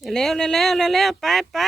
เร็วเร็วเร็วเร็วเร็วไปไป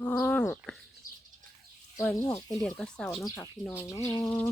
น้องปล่อยงอกไปเลี้ยงกระเสาเนาะค่ะ พี่น้องเนาะ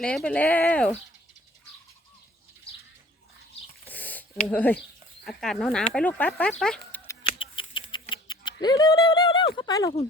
เร็วไปเร็วเอ้ยอากาศหนาวหนาวๆไปลูกไปไปไปเร็วเร็วเร็วเร็วเร็วเข้าไปแล้วคุณ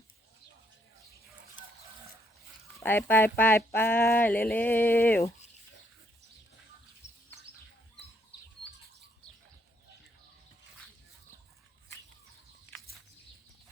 ไปไปไปไปเร็วเร็ว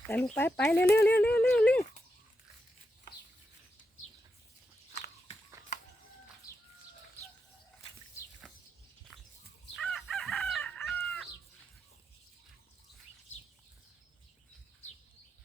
ไปลูกไปไปเร็วเร็วเร็วเร็วเร็วเร็ว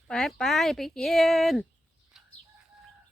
ไปไปไปกิน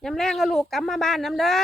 ยำแรงเอาลูกกลับมาบ้านน้ำเด้อ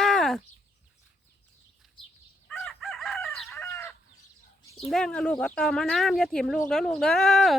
แรงเอาลูกเอาต่อมาน้ำอย่าถิ่มลูกแล้วลูกเด้อ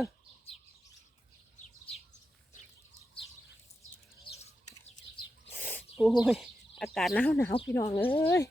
โอ้ย อากาศหนาวหนาวพี่น้องเอ้ย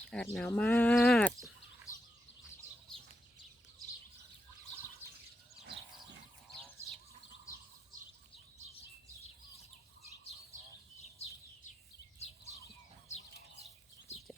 อากาศหนาวมาก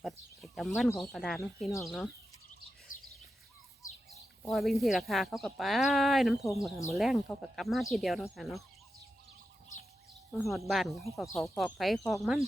ประ จำวันของประดาเนาะพี่น้องเนาะปล่อยเป็นที่ราคาเขากับไปน้ำทงหมดหมดแรงเขากับกลับมาทีเดียวเนาะค่ะเนาะมาหอดบ้านเขาก็ขอขอกไผขอกมัน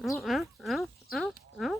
เอาเอาเอาเอาเอา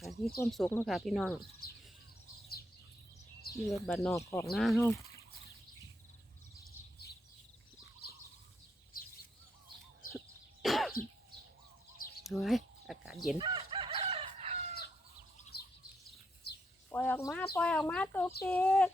อะมีความสุขเนาะค่ะพี่น้องอยู่บ้านนอกของหน้าเฮา เฮ้ยอากาศเย็น ปล่อยออกมา ปล่อยออกมาตุกติก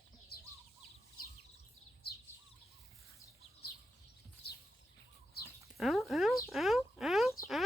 เอาเอาเอาเอาเอา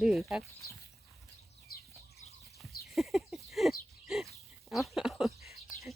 ดื้อครับเอาเอา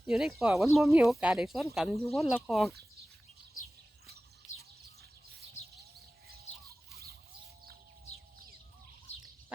อยู่ในกรอบมันบ่มีโอกาสได้ซ้อนกันอยู่คนละคอก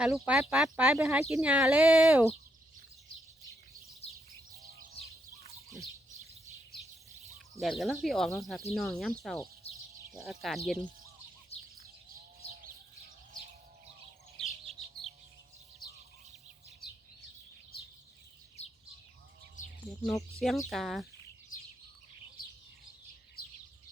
ไปลูกไปไปไปไปหากินยาเร็วแดดกำลังที่ออกแล้วค่ะ พี่น้องย้ำเสาแต่อากาศเย็นนกเสียงกา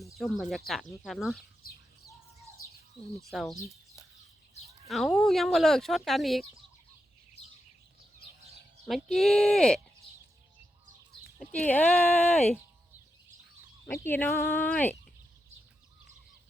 มาชมบรรยากาศนี่ค่ะเนาะ เสาร์เอายังมาเลิกช็อตกันอีกเมื่อกี้เมื่อกี้เอ้ยเมื่อกี้น้อย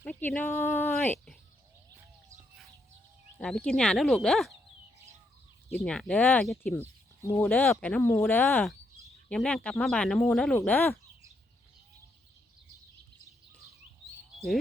เมื่อกี้น้อยลาไปกินหญ้าเด้อลูกเด้อกินหยาเด้ออย่าถิ่มมูเด้อไปน้ำมูเด้อยำแรงกลับมาบ้านน้ำมูเด้อลูกเด้อ เฮ้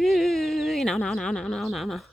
ยหนาวหนาวหนาวหนาวหนาวหนาวหนาว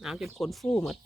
หนาวจนขนฟูหมด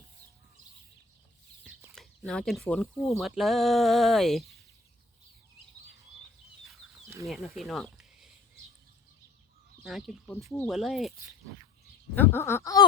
หนาวจนฝนคู่หมดเลยเนี่ยนะพี่น้องหนาวจนฝนฟูหมดเลยเอาเอาเอาโอ้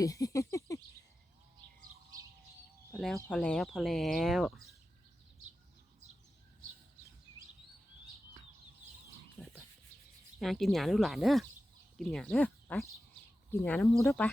ยพอแล้วพอแล้วพอแล้วงานกินหยาลูกหลานเด้อ กินหยาเด้อไปกินหยาน้ำมูเด้อไป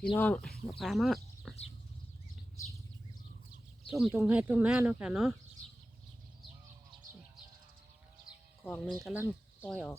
พี่น้องมาพามาชมตรงให้ตรงหน้าเนาะค่ะเนาะของหนึ่งกำลังปล่อยออก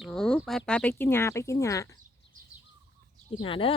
เอาไปไปไปกินหญ้าไปกินหญ้ากินหญ้าเด้อ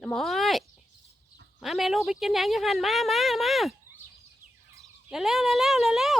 น้ำมอยมาแม่ลูกไปกินหยังยูหันมามามาเร็วเร็วเร็วเร็วเร็ว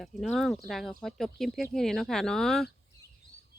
จากพี่น้องประดาก็ขอจบคลิปเพียงแค่นี้เนาะค่ะเนาะ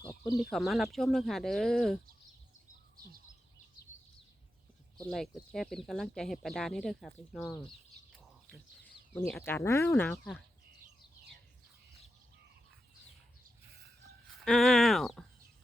ขอบคุณที่เข้ามารับชมเนาะค่ะเด้อกดไลค์กดแชร์เป็นกำลังใจให้ประดานี่เด้อค่ะพี่น้องวันนี้อากาศหนาวหนาวค่ะ อ้าว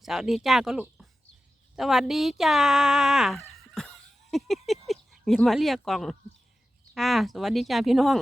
สวัสดีจ้าก็ลูก สวัสดีจ้า อย่ามาเรียกกล่อง ค่ะ สวัสดีจ้าพี่น้อง